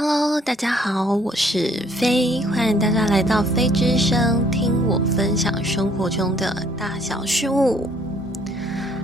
Hello，大家好，我是飞，欢迎大家来到飞之声，听我分享生活中的大小事物。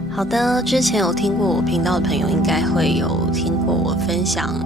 好的，之前有听过我频道的朋友，应该会有听过我分享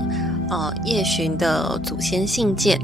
呃夜巡的祖先信件。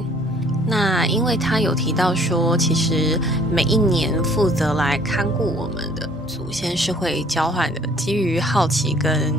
那因为他有提到说，其实每一年负责来看顾我们的祖先是会交换的。基于好奇跟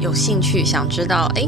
有兴趣，想知道哎。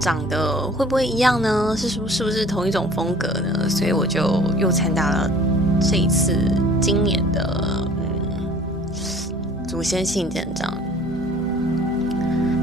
长得会不会一样呢？是是不是不是同一种风格呢？所以我就又参加了这一次今年的嗯祖先信件章。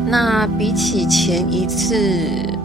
那比起前一次，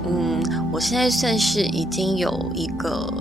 嗯，我现在算是已经有一个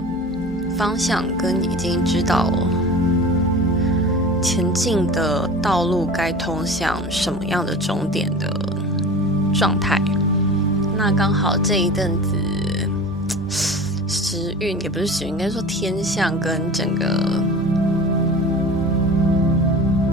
方向，跟已经知道前进的道路该通向什么样的终点的状态。那刚好这一阵子时运也不是时运，应该说天象跟整个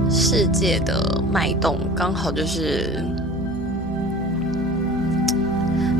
世界的脉动，刚好就是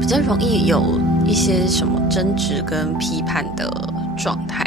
比较容易有一些什么争执跟批判的状态。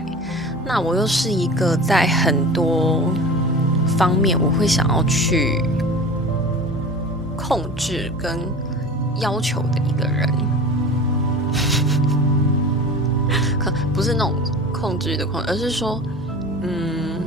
那我又是一个在很多方面我会想要去控制跟。要求的一个人，可不是那种控制的控，而是说，嗯，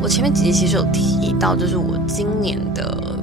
我前面几集其实有提到，就是我今年的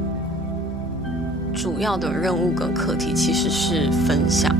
主要的任务跟课题其实是分享，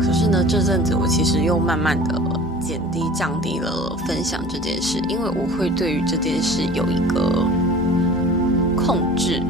可是呢，这阵子我其实又慢慢的减低、降低了分享这件事，因为我会对于这件事有一个控制。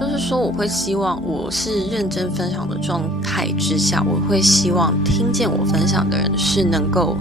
就是说，我会希望我是认真分享的状态之下，我会希望听见我分享的人是能够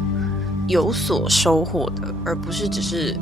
有所收获的，而不是只是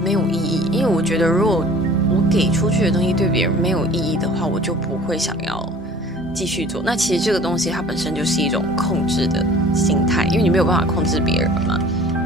没有意义。因为我觉得，如果我给出去的东西对别人没有意义的话，我就不会想要继续做。那其实这个东西它本身就是一种控制的心态，因为你没有办法控制别人嘛。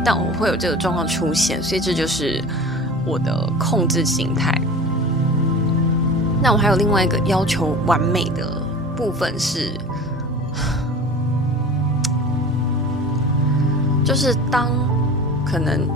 但我会有这个状况出现，所以这就是我的控制心态。那我还有另外一个要求完美的部分是，就是当可能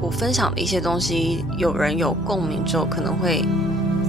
我分享的一些东西有人有共鸣之后，可能会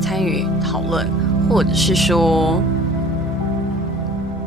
参与讨论，或者是说，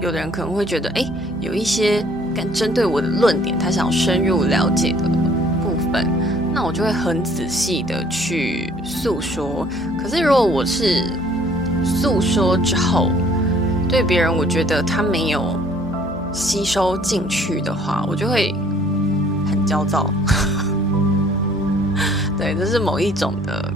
有的人可能会觉得，哎，有一些敢针对我的论点，他想深入了解的部分，那我就会很仔细的去诉说。可是如果我是诉说之后，对别人我觉得他没有吸收进去的话，我就会很焦躁。对，这是某一种的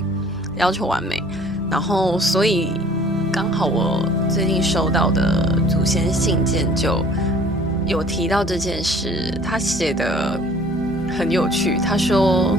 要求完美。然后，所以刚好我最近收到的祖先信件就有提到这件事。他写的很有趣，他说：“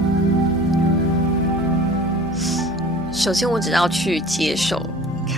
首先，我只要去接受。”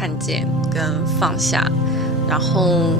看见跟放下，然后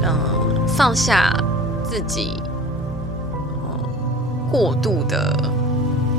嗯，放下自己嗯过度的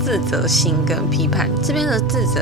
自责心跟批判。这边的自责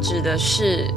指的是，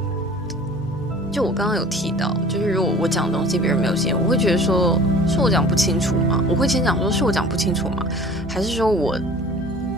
就我刚刚有提到，就是如果我讲的东西别人没有信，我会觉得说是我讲不清楚吗？我会先讲说是我讲不清楚吗？还是说我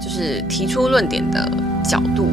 就是提出论点的角度，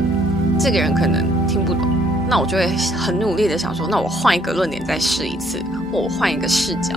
这个人可能听不懂？那我就会很努力的想说，那我换一个论点再试一次，或我换一个视角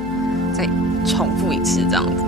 再重复一次这样子。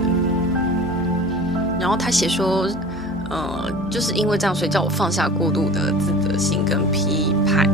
然后他写说，呃，就是因为这样，所以叫我放下过度的自责心跟批判，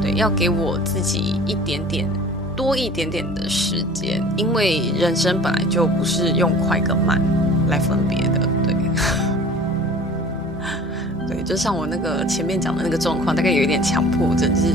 对，要给我自己一点点多一点点的时间，因为人生本来就不是用快跟慢来分别的，就像我那个前面讲的那个状况，大概有一点强迫症，就是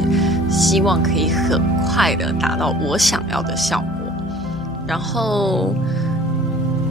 希望可以很快的达到我想要的效果。然后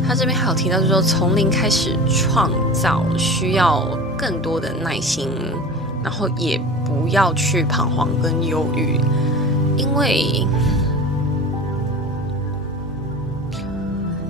他这边还有提到，就是说从零开始创造需要更多的耐心，然后也不要去彷徨跟忧郁，因为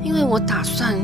因为我打算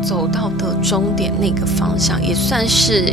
走到的终点那个方向，也算是。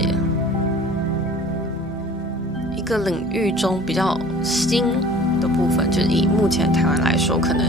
个领域中比较新的部分，就是以目前台湾来说，可能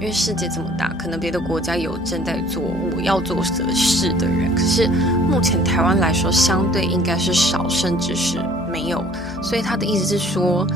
因为世界这么大，可能别的国家有正在做我要做的事的人，可是目前台湾来说，相对应该是少，甚至是没有。所以他的意思是说，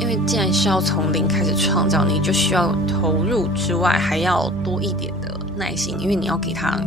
因为既然是要从零开始创造，你就需要投入之外，还要多一点的耐心，因为你要给他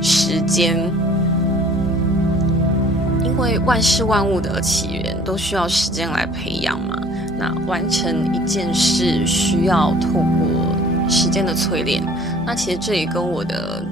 时间。因为万事万物的起源都需要时间来培养嘛，那完成一件事需要透过时间的淬炼。那其实这也跟我的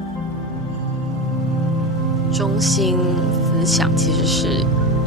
中心思想其实是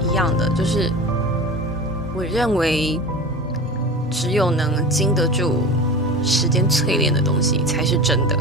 一样的，就是我认为只有能经得住时间淬炼的东西才是真的。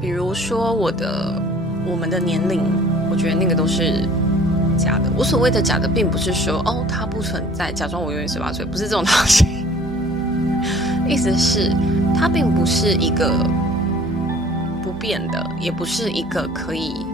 比如说我的我们的年龄。我觉得那个都是假的。我所谓的假的，并不是说哦它不存在，假装我永远十八岁，不是这种东西。意思是，它并不是一个不变的，也不是一个可以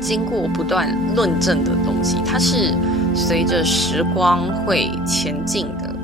经过不断论证的东西。它是随着时光会前进的。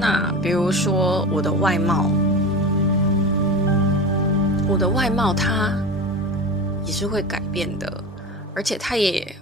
那比如说我的外貌，我的外貌它也是会改变的。而且它也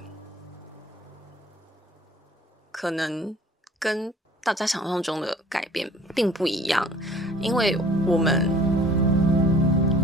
可能跟大家想象中的改变并不一样，因为我们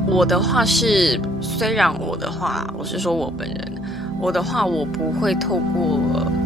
我的话是，虽然我的话，我是说我本人，我的话我不会透过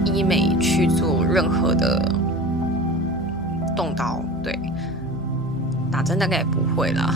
医美去做任何的动刀，对，打针大概也不会啦，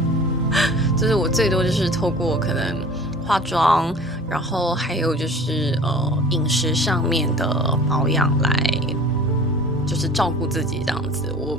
就是我最多就是透过可能。化妆，然后还有就是呃饮食上面的保养来，就是照顾自己这样子。我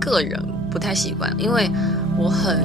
个人不太习惯，因为我很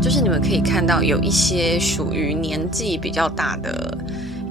就是你们可以看到有一些属于年纪比较大的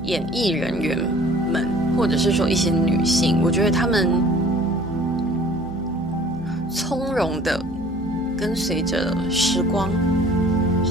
演艺人员们，或者是说一些女性，我觉得她们从容的跟随着时光。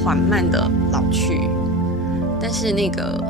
缓慢的老去，但是那个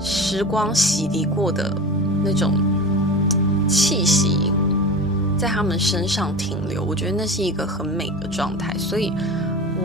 时光洗涤过的那种气息，在他们身上停留，我觉得那是一个很美的状态，所以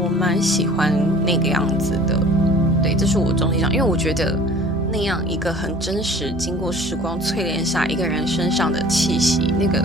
我蛮喜欢那个样子的。对，这是我中心上，因为我觉得那样一个很真实，经过时光淬炼下一个人身上的气息，那个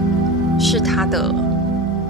是他的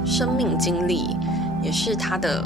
生命经历，也是他的。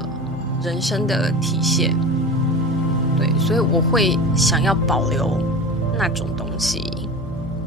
人生的体现，对，所以我会想要保留那种东西。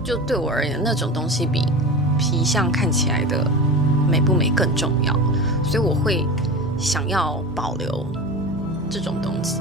就对我而言，那种东西比皮相看起来的美不美更重要，所以我会想要保留这种东西。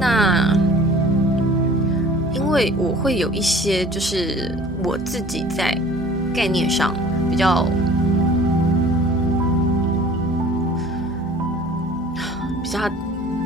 那因为我会有一些，就是我自己在概念上比较。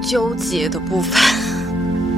纠结的部分，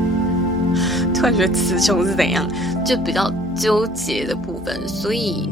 突然觉得词穷是怎样？就比较纠结的部分，所以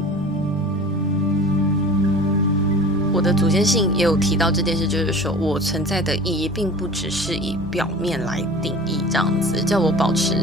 我的祖先信也有提到这件事，就是说我存在的意义，并不只是以表面来定义，这样子叫我保持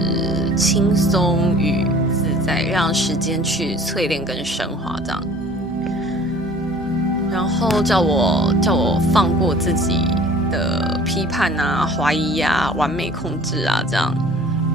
轻松与自在，让时间去淬炼跟升华，这样，然后叫我叫我放过自己。的批判啊、怀疑啊、完美控制啊，这样，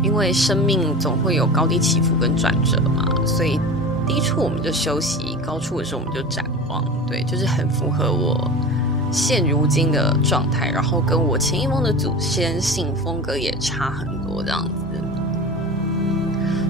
因为生命总会有高低起伏跟转折嘛，所以低处我们就休息，高处的时候我们就展望，对，就是很符合我现如今的状态，然后跟我前一梦的祖先性风格也差很多这样子，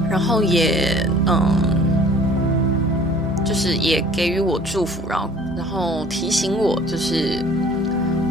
然后也嗯，就是也给予我祝福，然后然后提醒我就是。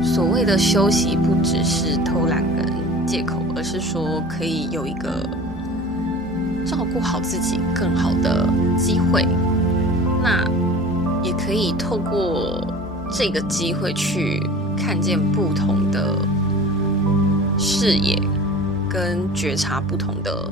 所谓的休息，不只是偷懒跟借口，而是说可以有一个照顾好自己更好的机会。那也可以透过这个机会去看见不同的视野，跟觉察不同的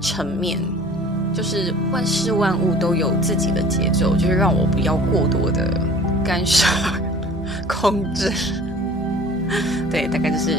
层面。就是万事万物都有自己的节奏，就是让我不要过多的干涉、控制。对，大概就是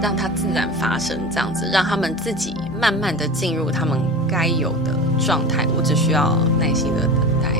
让它自然发生，这样子让他们自己慢慢的进入他们该有的状态。我只需要耐心的等待。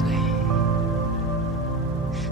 对。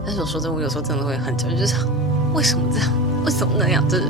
但是我说真，我有时候真的会很焦虑，就是为什么这样？为什么那样？就是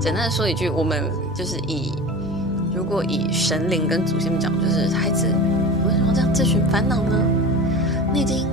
简单的说一句，我们就是以如果以神灵跟祖先们讲，就是孩子为什么这样自寻烦恼呢？你已经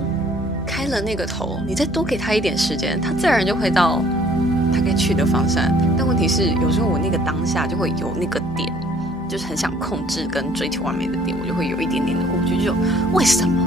了那个头，你再多给他一点时间，他自然就会到他该去的方向。但问题是，有时候我那个当下就会有那个点，就是很想控制跟追求完美的点，我就会有一点点的恐惧，就为什么？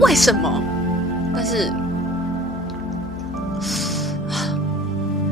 为什么？但是。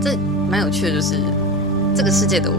这蛮有趣的，就是这个世界的我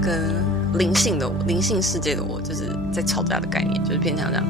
跟灵性的我，灵性世界的我，就是在吵架的概念，就是偏向这样。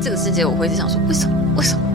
这个世界我会一直想说，为什么？为什么？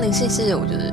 为什么？然后灵性世界，我觉得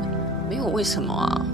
没有为什么啊，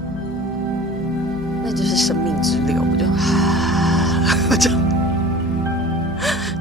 那就是生命之流。我就，我 就，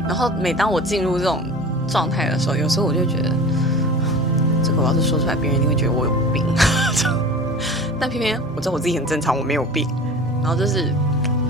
然后每当我进入这种状态的时候，有时候我就觉得，这个我要是说出来，别人一定会觉得我有病。但偏偏我知道我自己很正常，我没有病，然后就是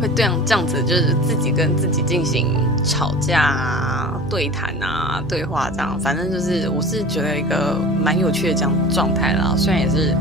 会这样这样子，就是自己跟自己进行吵架啊、对谈啊、对话这样，反正就是我是觉得一个蛮有趣的这样状态啦。虽然也是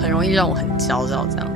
很容易让我很焦躁这样，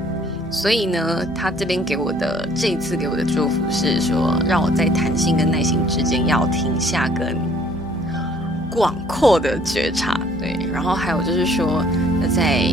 所以呢，他这边给我的这一次给我的祝福是说，让我在弹性跟耐心之间要停下跟广阔的觉察，对，然后还有就是说在。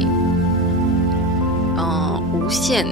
嗯，无限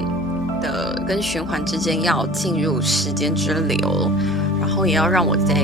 的跟循环之间要进入时间之流，然后也要让我在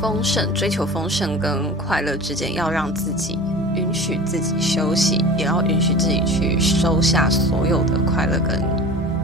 丰盛、追求丰盛跟快乐之间，要让自己允许自己休息，也要允许自己去收下所有的快乐跟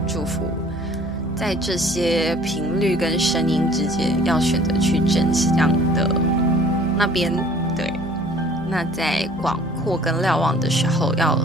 祝福，在这些频率跟声音之间，要选择去正向的那边。对，那在广阔跟瞭望的时候要。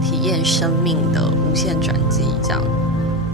体验生命的无限转机，这样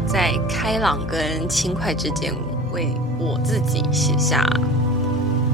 在开朗跟轻快之间，为我自己写下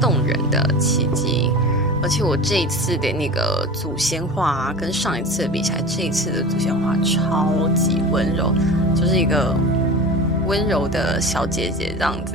动人的奇迹。而且我这一次的那个祖先画，跟上一次比起来，这一次的祖先画超级温柔，就是一个温柔的小姐姐这样子，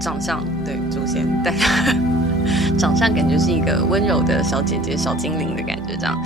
长相对祖先，但长相感觉是一个温柔的小姐姐、小精灵的感觉，这样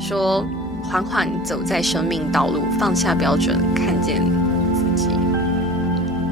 说。缓缓走在生命道路，放下标准，看见自己。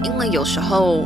因为有时候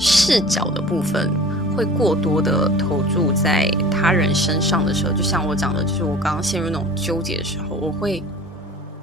视角的部分会过多的投注在他人身上的时候，就像我讲的，就是我刚刚陷入那种纠结的时候，我会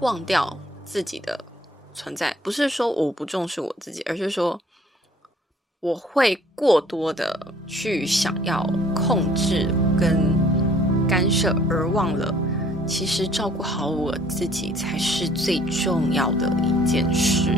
忘掉自己的存在。不是说我不重视我自己，而是说我会过多的去想要控制跟干涉，而忘了。其实照顾好我自己才是最重要的一件事。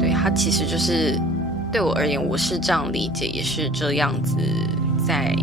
对他，其实就是对我而言，我是这样理解，也是这样子在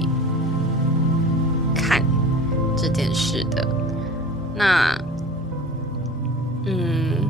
看这件事的。那，嗯，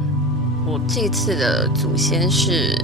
我这次的祖先是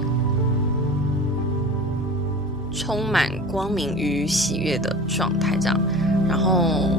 充满光明与喜悦的状态，这样，然后。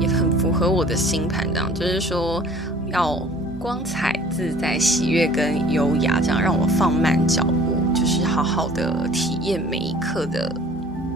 也很符合我的星盘，这样就是说要光彩自在、喜悦跟优雅，这样让我放慢脚步，就是好好的体验每一刻的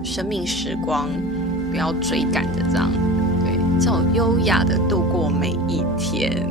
生命时光，不要追赶着这样，对，叫优雅的度过每一天，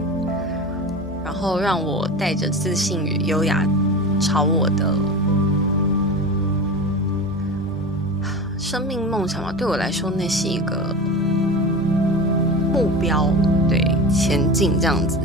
然后让我带着自信与优雅朝我的生命梦想嘛，对我来说那是一个。目标对前进这样子，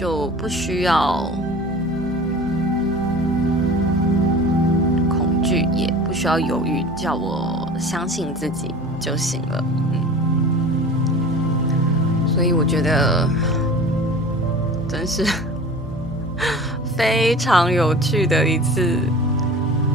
就不需要恐惧，也不需要犹豫，叫我相信自己就行了。嗯，所以我觉得真是非常有趣的一次，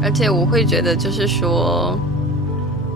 而且我会觉得就是说，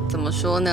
怎么说呢？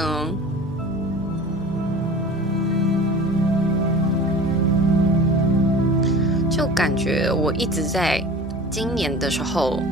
就感觉我一直在今年的时候，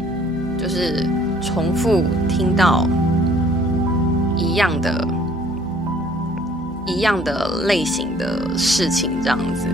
就是重复听到一样的一样的类型的事情，这样子。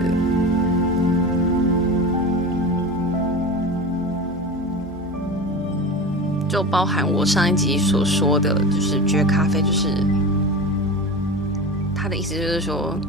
就包含我上一集所说的，就是觉咖啡就是他的意思，就是说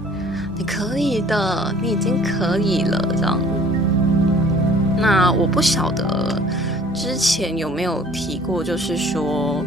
你可以的，你已经可以了，这样。那我不晓得之前有没有提过，就是说，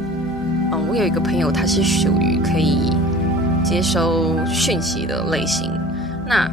嗯，我有一个朋友，他是属于可以接收讯息的类型。那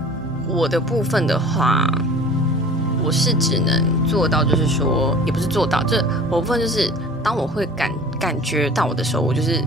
我的部分的话，我是只能做到，就是说，也不是做到，这我部分就是。当我会感感觉到我的时候，我就是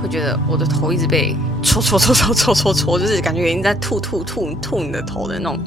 会觉得我的头一直被戳戳戳戳戳戳戳，就是感觉已经在吐吐吐吐你的头的那种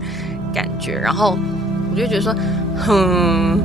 感觉。然后我就觉得说，哼，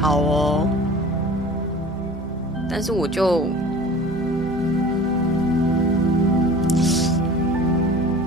好哦。但是我就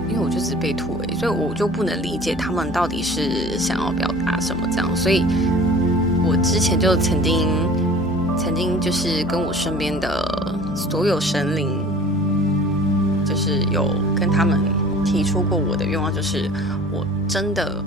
因为我就只被吐而已，所以我就不能理解他们到底是想要表达什么这样，所以。我之前就曾经，曾经就是跟我身边的所有神灵，就是有跟他们提出过我的愿望，就是我真的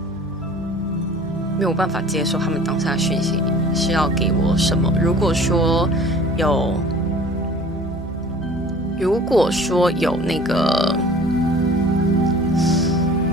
没有办法接受他们当下讯息是要给我什么。如果说有，如果说有那个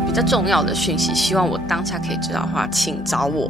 比较重要的讯息，希望我当下可以知道的话，请找我。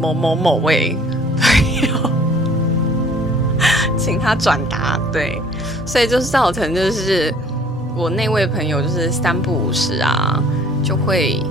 某某某位朋友，请他转达。对，所以就是造成，就是我那位朋友就是三不五时啊，就会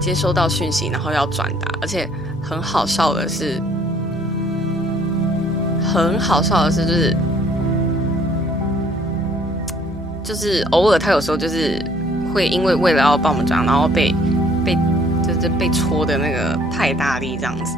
接收到讯息，然后要转达。而且很好笑的是，很好笑的是，就是就是偶尔他有时候就是会因为为了要帮我们转，然后被被。就是被戳的那个太大力，这样子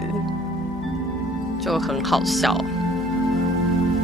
就很好笑。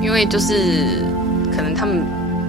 因为就是可能他们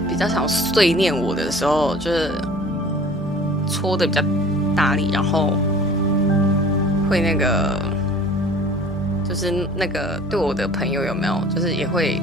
比较想碎念我的时候，就是戳的比较大力，然后会那个就是那个对我的朋友有没有，就是也会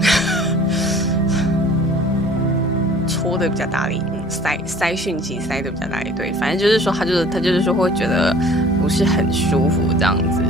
戳的比较大力。塞塞讯息塞的比较大力对，反正就是说他就是他就是说会觉得不是很舒服这样子，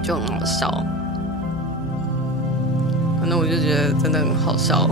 就很好笑。反正我就觉得真的很好笑。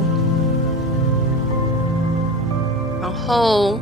然后，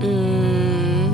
嗯，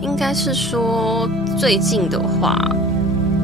应该是说最近的话。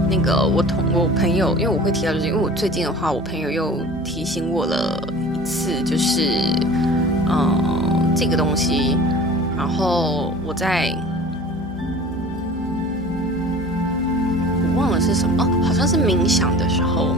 那个我同我朋友，因为我会提到，就是因为我最近的话，我朋友又提醒我了一次，就是嗯这个东西，然后我在我忘了是什么哦，好像是冥想的时候，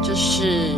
就是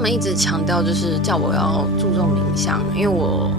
他们一直强调，就是叫我要注重冥想，因为我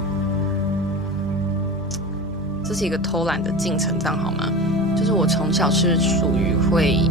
这是一个偷懒的进程，这样好吗？就是我从小是属于会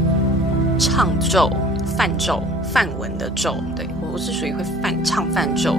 唱咒、泛咒、泛文的咒，对我是属于会泛唱泛咒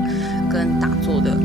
跟打坐的。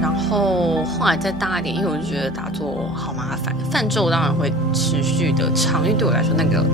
然后后来再大一点，因为我就觉得打坐好麻烦，泛咒当然会持续的唱，因为对我来说那个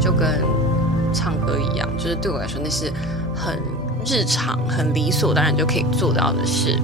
就跟唱歌一样，就是对我来说那是很日常、很理所当然就可以做到的事。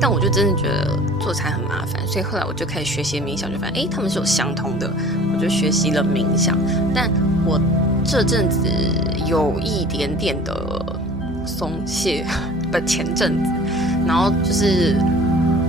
但我就真的觉得做菜很麻烦，所以后来我就开始学习冥想，就发现哎，他们是有相通的，我就学习了冥想。但我这阵子有一点点的松懈，不前阵子，然后就是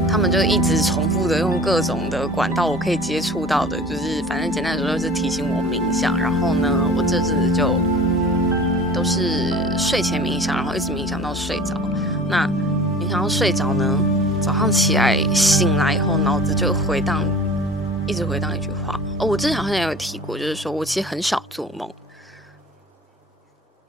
他们就一直重复的用各种的管道，我可以接触到的，就是反正简单来说就是提醒我冥想。然后呢，我这阵子就都是睡前冥想，然后一直冥想到睡着。那冥想到睡着呢？早上起来醒来以后，脑子就回荡，一直回荡一句话。哦，我之前好像也有提过，就是说我其实很少做梦，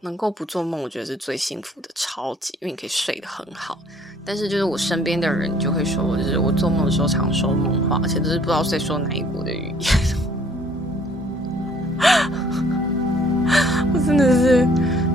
能够不做梦，我觉得是最幸福的，超级，因为你可以睡得很好。但是就是我身边的人就会说，就是我做梦的时候常说梦话，而且都是不知道在说哪一国的语言。我真的是，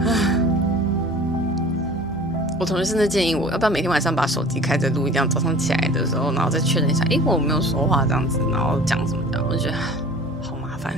我同学甚至建议我要不要每天晚上把手机开着录，这样早上起来的时候，然后再确认一下，诶，我没有说话这样子，然后讲什么这样，我觉得 好麻烦。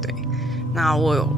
对，那我有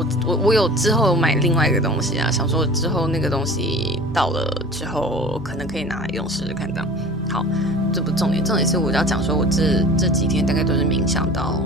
我我我有之后买另外一个东西啊，想说之后那个东西到了之后，可能可以拿来用试试看这样。好，这不重点，重点是我要讲说，我这这几天大概都是冥想到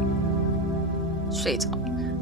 睡着。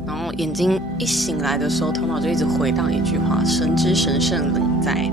然后眼睛一醒来的时候，头脑就一直回荡一句话：“神之神圣灵在。”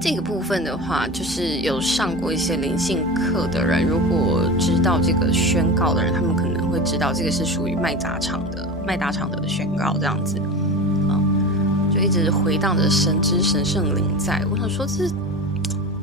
这个部分的话，就是有上过一些灵性课的人，如果知道这个宣告的人，他们可会知道这个是属于麦达场的麦达场的宣告，这样子，啊，就一直回荡着“神之神圣灵在”。我想说，这是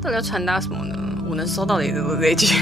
到底要传达什么呢？我能收到的也只有这句。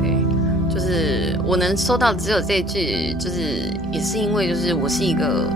对，就是我能收到只有这句，就是也是因为就是我是一个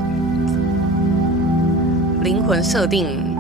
灵魂设定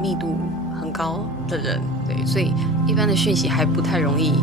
密度很高的人，对，所以一般的讯息还不太容易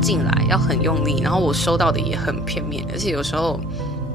进来，要很用力。然后我收到的也很片面，而且有时候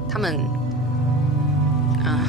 他们啊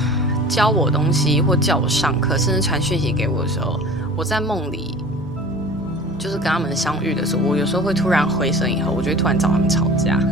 教我东西或叫我上课，甚至传讯息给我的时候，我在梦里。就是跟他们相遇的时候，我有时候会突然回神，以后我就会突然找他们吵架。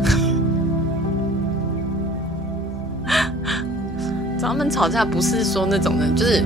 找他们吵架不是说那种人，就是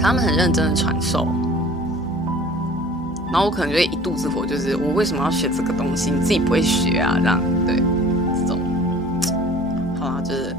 他们很认真的传授，然后我可能就会一肚子火，就是我为什么要学这个东西？你自己不会学啊？这样对，这种好啦，就是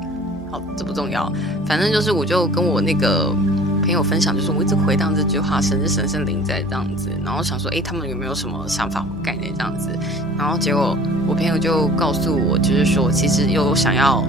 好，这不重要，反正就是我就跟我那个。朋友分享就是我一直回荡这句话“神是神圣灵在”这样子，然后想说，哎，他们有没有什么想法或概念这样子？然后结果我朋友就告诉我，就是说其实有想要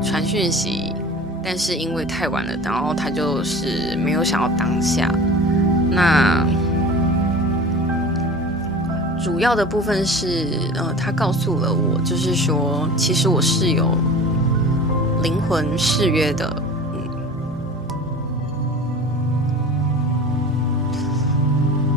传讯息，但是因为太晚了，然后他就是没有想要当下。那主要的部分是，呃，他告诉了我，就是说其实我是有灵魂誓约的。嗯，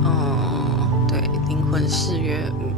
哦，对，灵魂誓约，嗯，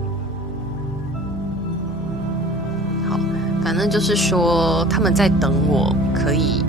好，反正就是说他们在等我可以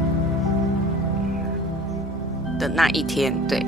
的那一天，对。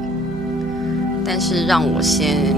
但是让我先，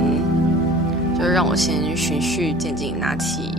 就让我先循序渐进，拿起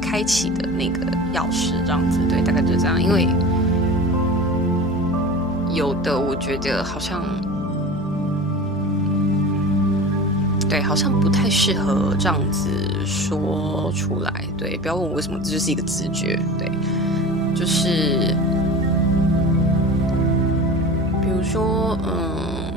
开启的那个钥匙，这样子，对，大概就这样。因为有的我觉得好像。对，好像不太适合这样子说出来。对，不要问我为什么，这就是一个直觉。对，就是，比如说，嗯，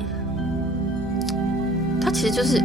他其实就是，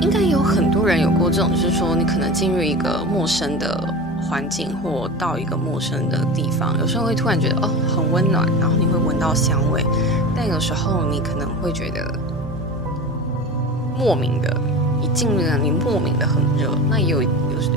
应该有很多人有过这种，就是说，你可能进入一个陌生的环境，或到一个陌生的地方，有时候会突然觉得哦，很温暖，然后你会闻到香味，但有时候你可能会觉得。莫名的，你进入了，你莫名的很热，那有有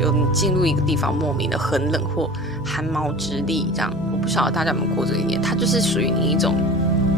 有你进入一个地方莫名的很冷或汗毛直立，这样我不晓得大家有没有过这一年，它就是属于你一种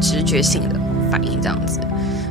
直觉性的反应这样子。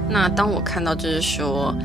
那当我看到就是说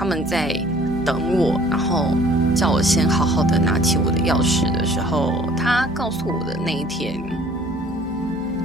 他们在等我，然后叫我先好好的拿起我的钥匙的时候，他告诉我的那一天，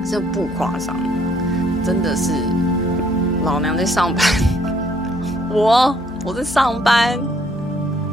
这不夸张，真的是老娘在上班。我我在上班，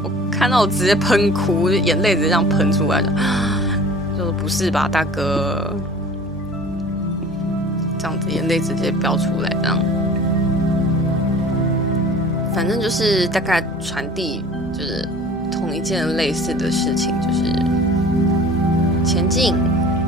我看到我直接喷哭，眼泪直接这样喷出来了，就说不是吧，大哥，这样子眼泪直接飙出来，这样，反正就是大概传递就是同一件类似的事情，就是前进，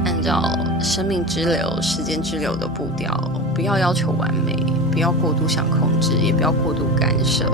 按照生命之流、时间之流的步调，不要要求完美。不要过度想控制，也不要过度干涉，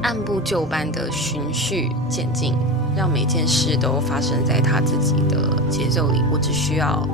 按部就班的循序渐进，让每件事都发生在他自己的节奏里。我只需要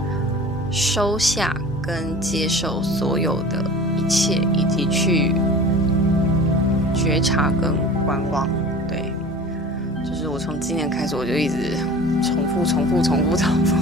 收下跟接受所有的一切，以及去觉察跟观望。对，就是我从今年开始，我就一直重复、重复、重复、重复。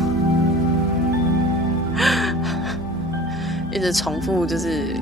一直重复，就是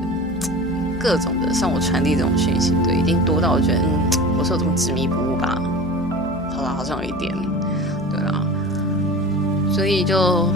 各种的向我传递这种讯息，对，已经多到我觉得，嗯，我是有这么执迷不悟吧？好了，好像有一点，对啊，所以就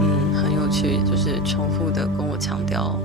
嗯很有趣，就是重复的跟我强调，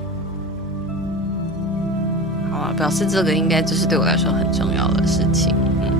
啊，表示这个应该就是对我来说很重要的事情。嗯，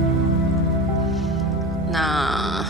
那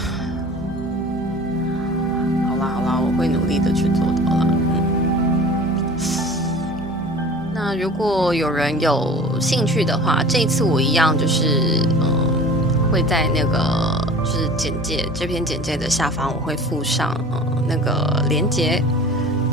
好啦好啦，我会努力的去做到了。那如果有人有兴趣的话，这一次我一样就是嗯会在那个。就是简介这篇简介的下方，我会附上嗯那个链接。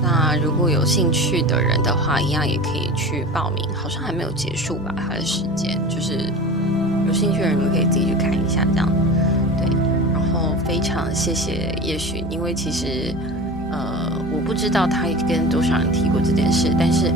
那如果有兴趣的人的话，一样也可以去报名。好像还没有结束吧，它的时间就是有兴趣的人们可以自己去看一下，这样对。然后非常谢谢叶许，因为其实呃我不知道他跟多少人提过这件事，但是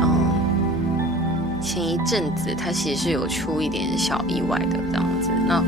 嗯前一阵子他其实是有出一点小意外的这样子，那。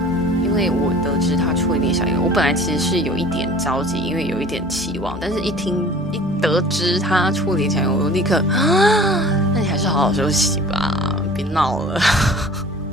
因为我得知他出了一点小意外，我本来其实是有一点着急，因为有一点期望，但是一听一得知他出了一点小意外，我立刻啊，那你还是好好休息吧，别闹了，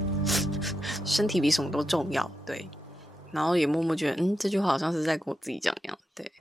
身体比什么都重要，对。然后也默默觉得，嗯，这句话好像是在跟我自己讲一样，对。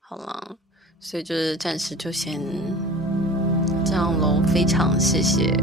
好了，所以就是暂时就先这样喽，非常谢谢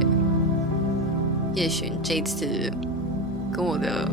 叶璇这次跟我的。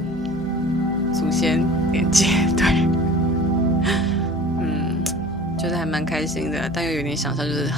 祖先连接，对，觉得还蛮开心的，但又有点想象，就是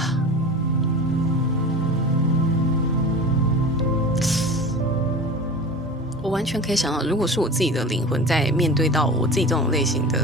我完全可以想到，如果是我自己的灵魂在面对到我自己这种类型的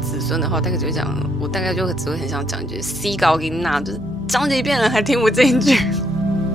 子孙的话，大概就会讲，我大概就只会很想讲一句 “C 高音呐”，就是讲几遍了还听不进去，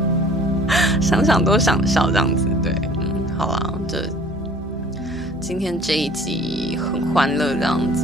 想想都想笑这样子，对，嗯，好了，这。今天这一集很欢乐，这样子。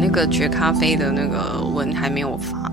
那个绝咖啡的那个文还没有发，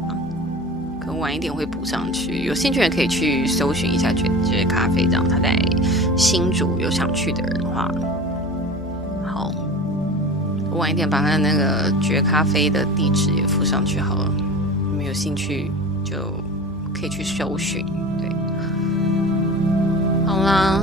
可能晚一点会补上去。有兴趣的可以去搜寻一下绝绝咖啡，这样他在新竹有想去的人的话，好，我晚一点把他那个绝咖啡的地址也附上去好了。你们有兴趣就可以去搜寻，对，好啦。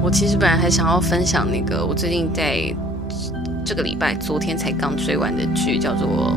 我其实本来还想要分享那个我最近在这个礼拜昨天才刚追完的剧，叫做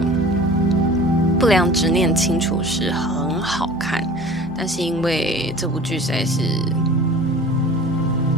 《不良执念清除时》，很好看。但是因为这部剧实在是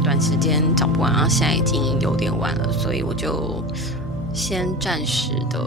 短时间找不完，然后现在已经有点晚了，所以我就先暂时的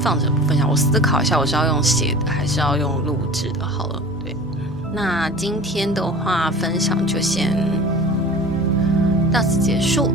放着不分享。我思考一下，我是要用写的还是要用录制的？好了。对那今天的话，分享就先到此结束。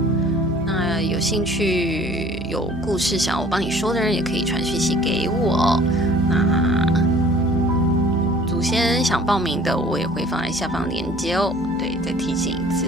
那有兴趣、有故事想要我帮你说的人，也可以传讯息给我。那祖先想报名的，我也会放在下方链接哦。对，再提醒一次。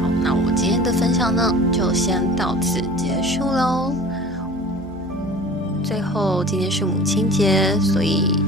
好，那我今天的分享呢，就先到此结束喽。最后，今天是母亲节，所以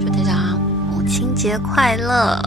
祝大家。母亲节快乐，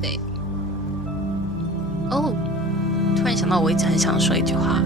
对。哦，到，我一直很想说一句话，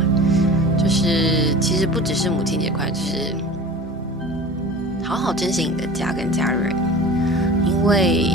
就是其实不只是母亲节快乐，就是好好珍惜你的家跟家人，因为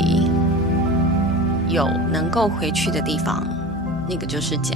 有能够回去的地方，那个就是家。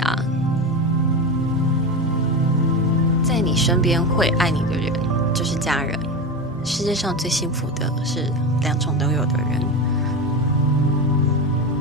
在你身边会爱你的人就是家人。世界上最幸福的是两种都有的人。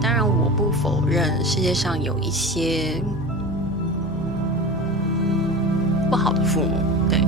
当然，我不否认世界上有一些不好的父母，对。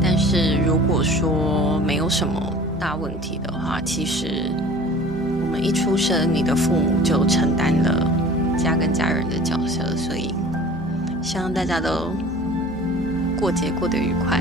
但是如果说没有什么大问题的话，其实我们一出生，你的父母就承担了家跟家人的角色，所以希望大家都过节过得愉快，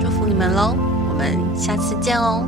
祝福你们喽！我们下次见哦，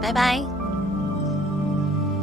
拜拜。